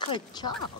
Good job.